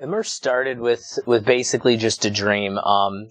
Immerse started with with basically just a dream. Um,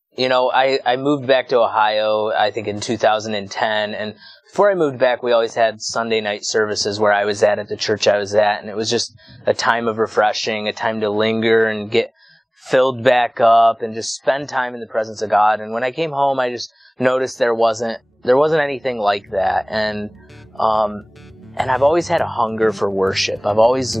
you know, I, I moved back to Ohio, I think in 2010, and before I moved back, we always had Sunday night services where I was at at the church I was at, and it was just a time of refreshing, a time to linger and get filled back up and just spend time in the presence of God. And when I came home, I just noticed there wasn't there wasn't anything like that, and um, and I've always had a hunger for worship. I've always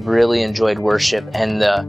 really enjoyed worship and the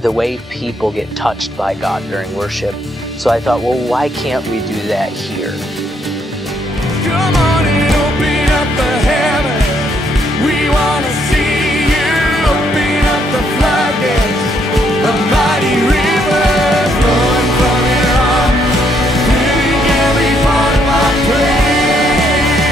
the way people get touched by God during worship. So I thought, well, why can't we do that here?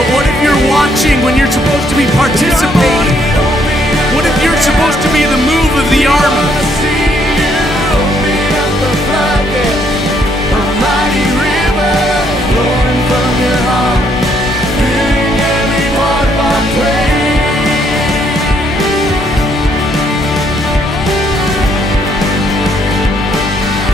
But what if you're watching when you're supposed to be participating?